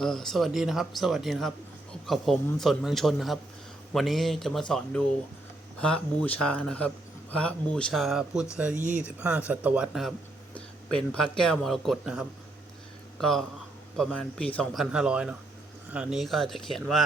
เออสวัสดีนะครับ สวัสดีนะครับพบกับผมสนเมืองชนนะครับ วันนี้จะมาสอนดูพระบูชานะครับ พระบูชาพุทธยี่สิบห้าศตวรรษนะครับ เป็นพระแก้วมรกตนะครับ ก็ประมาณปี2500เนาะอันนี้ก็จะเขียนว่า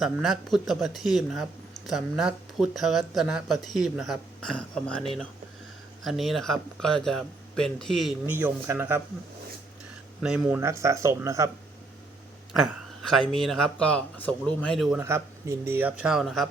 สำนักพุทธประทีปนะครับสำนักพุทธรัตนประทีปนะครับอ่าประมาณนี้เนาะอันนี้นะครับก็จะเป็นที่นิยมกันนะครับ ในหมู่นักสะสมนะครับ อะใครมีนะครับก็ส่งรูปให้ดูนะครับ ยินดีรับเช่านะครับ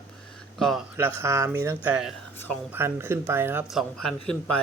ก็ราคามีตั้งแต่ 2,000 ขึ้นไปนะครับ 2,000 ขึ้นไป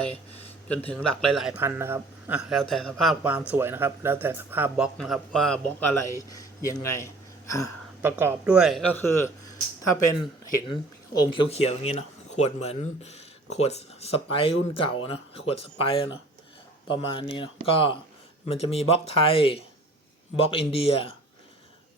จนถึงหลักหลาย ๆ พันนะครับอะแล้วแต่สภาพความสวยนะครับ แล้วแต่สภาพบล็อกนะครับ ว่าบล็อกอะไรยังไงอะประกอบด้วยก็คือ ถ้าเป็นเห็นองค์เขียวๆอย่างนี้เนาะขวดเหมือนขวดสไปร์รุ่นเก่านะขวดสไปร์เนาะประมาณนี้เนาะก็มันจะมีบล็อกไทยบล็อกอินเดีย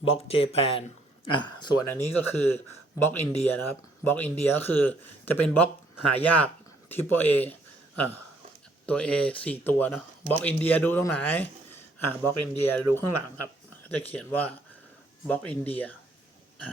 บล็อกเจแปนอะส่วนอันนี้ก็คือบล็อกอินเดียนะครับบล็อกอินเดียก็คือจะเป็นบล็อกหายากทิปเปอร์เออ่าตัว A สี่ตัวเนาะบล็อกอินเดียดูตรงไหนอ่าบล็อกอินเดียดูข้างหลังครับ จะเขียนว่าบล็อกอินเดียอ่า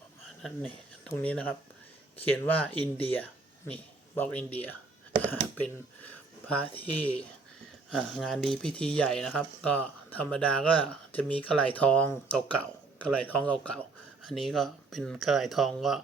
ประมาณนั้นนี่ตรงนี้นะครับ เขียนว่าอินเดียนี่บล็อกอินเดียอ่าเป็นพระที่ งานดีพิธีใหญ่นะครับ ก็ธรรมดาก็จะมีกระไหลทองเก่าๆกระไหลทองเก่าๆอันนี้ก็เป็นกระไหลทองก็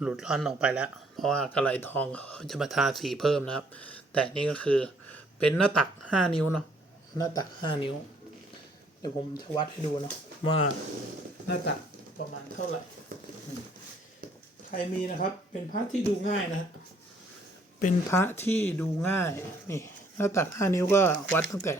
หลุดล่อนออกไปแล้ว เพราะว่ากระไหลทองเขาจะมาทาสีเพิ่มนะครับ แต่นี่ก็คือเป็นหน้าตักห้านิ้วเนาะหน้าตักห้านิ้ว เดี๋ยวผมจะวัดให้ดูเนาะว่าหน้าตักประมาณเท่าไหร่ใครมีนะครับ เป็นพระที่ดูง่ายนะเป็นพระที่ดูง่ายนี่ หน้าตักห้านิ้วก็วัดตั้งแต่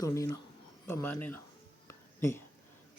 ตรงนี้เนาะประมาณนี้เนาะนี่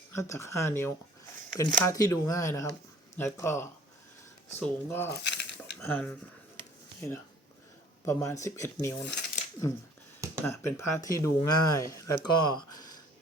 หน้าตักห้านิ้ว เป็นพระที่ดูง่ายนะครับ แล้วก็สูงก็ประมาณนี่นะประมาณสิบเอ็ดนิ้วนะอืมอะเป็นพระที่ดูง่าย แล้วก็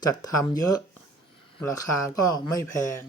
จัดทำเยอะราคาก็ไม่แพง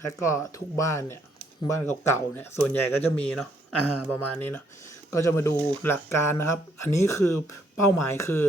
แล้วก็ทุกบ้านเนี่ยบ้านเก่าๆเนี่ยส่วนใหญ่ก็จะมีเนาะอ่าประมาณนี้เนาะ ก็จะมาดูหลักการนะครับ อันนี้คือเป้าหมายคือ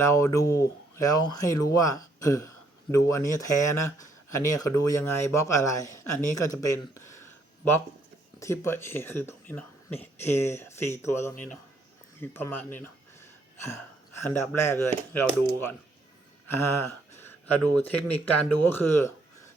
เราดูแล้วให้รู้ว่า เออ ดูอันนี้แท้นะ อันนี้เขาดูยังไงบล็อกอะไร อันนี้ก็จะเป็นบล็อกที่เปิด A คือตรงนี้เนาะ นี่ A สี่ตัวตรงนี้เนาะมีประมาณนี้เนาะ อ่า อันดับแรกเลย เราดูก่อน อ่า เราดูเทคนิคการดูก็คือ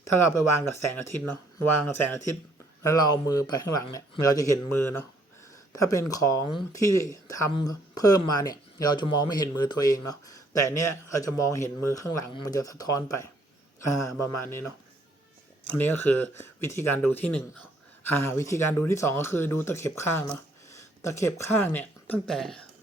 ถ้าเราไปวางกับแสงอาทิตย์เนาะ วางกับแสงอาทิตย์ แล้วเราเอามือไปข้างหลังเนี่ย เราจะเห็นมือเนาะ ถ้าเป็นของที่ทำเพิ่มมาเนี่ย เราจะมองไม่เห็นมือตัวเองเนาะแต่เนี่ยเราจะมองเห็นมือข้างหลังมันจะสะท้อนไป อ่าประมาณนี้เนาะอันนี้ก็คือวิธีการดูที่หนึ่งอ่า วิธีการดูที่สองก็คือดูตะเข็บข้างเนาะตะเข็บข้างเนี่ยตั้งแต่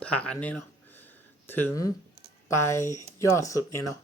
ฐานเนี่ยเนาะถึงปลายยอดสุดเนี่ยเนาะ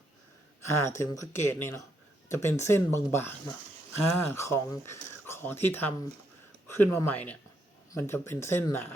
อ่าถึงพระเกศเนี่ยเนาะจะเป็นเส้นบางๆเนาะอ่าของของที่ทำขึ้นมาใหม่เนี่ย มันจะเป็นเส้นหนา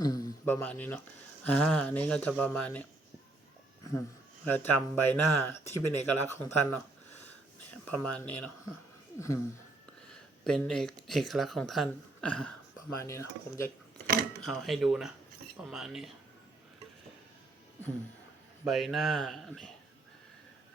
อืม ประมาณนี้เนาะอ่าอันนี้ก็จะประมาณเนี้ยอืมเราจำใบหน้าที่เป็นเอกลักษณ์ของท่านเนาะเนี่ยประมาณนี้เนาะอืมเป็นเอกเอกลักษณ์ของท่าน อ่า ประมาณนี้นะผมจะเอาให้ดูนะ ประมาณนี้อืมใบหน้านี่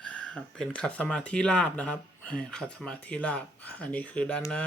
อ่าเป็นขัดสมาธิราบนะครับอ่าขัดสมาธิราบ อันนี้คือด้านหน้า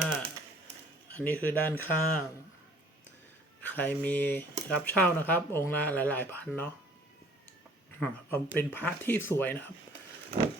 อันนี้คือด้านข้าง ใครมีรับเช่านะครับ องค์ละหลาย ๆ พันเนาะมันเป็นพระที่สวยนะครับ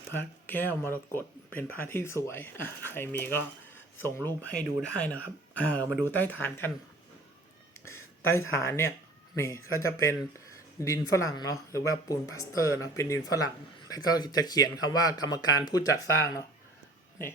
พระแก้วมรกตเป็นพระที่สวยอะใครมีก็ส่งรูปให้ดูได้นะครับ อ่ามาดูใต้ฐานกัน ใต้ฐานเนี่ยนี่ก็จะเป็นดินฝรั่งเนาะหรือว่าปูนพลาสเตอร์เนาะเป็นดินฝรั่ง แล้วก็จะเขียนคำว่ากรรมการผู้จัดสร้างเนาะนี่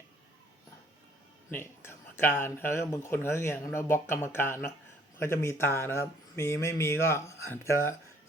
นี่กรรมการเขาบางคนเขาเขียนว่าบล็อกกรรมการเนาะ ก็จะมีตานะครับ มีไม่มีก็อาจจะ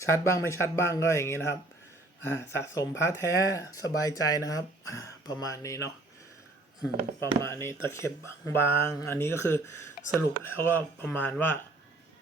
ชัดบ้างไม่ชัดบ้างก็อย่างนี้นะครับอ่าสะสมพระแท้สบายใจนะครับอ่าประมาณนี้เนาะอืมประมาณนี้ตะเข็บบางๆ อันนี้ก็คือสรุปแล้วก็ประมาณว่า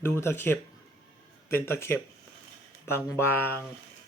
ดูตะเข็บเป็นตะเข็บบาง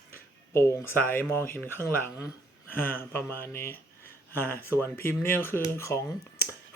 ๆ โปร่งใสมองเห็นข้างหลังอ่าประมาณนี้อ่าส่วนพิมพ์เนี่ยก็คือของ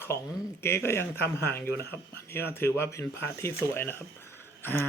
ของเก๊ก็ยังทำห่างอยู่นะครับ อันนี้ก็ถือว่าเป็นพระที่สวยนะครับ อ่า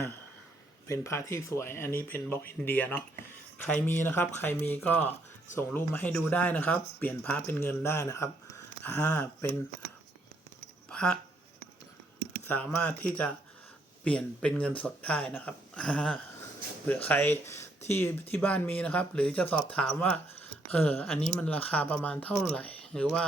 เป็นพระที่สวย อันนี้เป็นบล็อกอินเดียเนาะ ใครมีนะครับ ใครมีก็ส่งรูปมาให้ดูได้นะครับ เปลี่ยนพระเป็นเงินได้นะครับ อ่า เป็นพระสามารถที่จะเปลี่ยนเป็นเงินสดได้นะครับ อ่า เผื่อใครที่ที่บ้านมีนะครับ หรือจะสอบถามว่า เออ อันนี้มันราคาประมาณเท่าไหร่ หรือว่า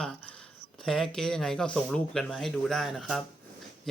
แท้เก๊ยังไงก็ส่งรูปกันมาให้ดูได้นะครับ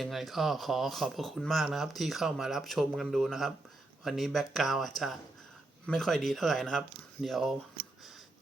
ยังไงก็ขอขอบพระคุณมากนะครับที่เข้ามารับชมกันดูนะครับ วันนี้แบ็กกราวอาจจะไม่ค่อยดีเท่าไหร่นะครับ เดี๋ยว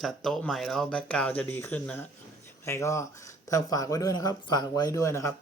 จัดโต๊ะใหม่แล้วแบ็กกราวจะดีขึ้นนะฮะยังไงก็ถ้าฝากไว้ด้วยนะครับ ฝากไว้ด้วยนะครับ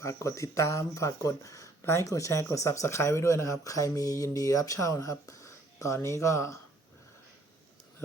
ฝากกดติดตาม ฝากกดไลค์กดแชร์กด Subscribe ไว้ด้วยนะครับ ใครมียินดีรับเช่านะครับ ตอนนี้ก็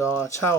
รอเช่า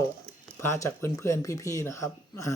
พระจากเพื่อนๆพี่ๆนะครับอ่า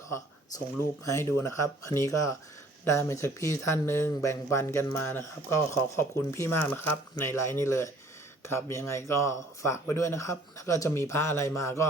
ก็ ส่งรูปมาให้ดูนะครับ อันนี้ก็ได้มาจากพี่ท่านหนึ่งแบ่งปันกันมานะครับ ก็ขอขอบคุณพี่มากนะครับ ในไลน์นี้เลยครับยังไงก็ฝากไว้ด้วยนะครับ แล้วก็จะมีพระอะไรมาก็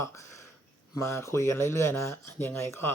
มาคุยกันเรื่อยๆนะยังไงก็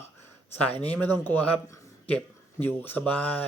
สายนี้ไม่ต้องกลัวครับ เก็บอยู่สบาย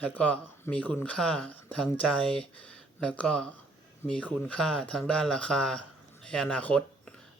แล้วก็มีคุณค่าทางใจ แล้วก็มีคุณค่าทางด้านราคาในอนาคต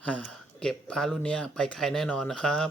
อ่าเก็บพระรุ่นนี้ไปไกลแน่นอนนะครับ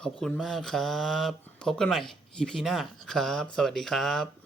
ขอบคุณมากครับ พบกันใหม่ EP หน้าครับ สวัสดีครับ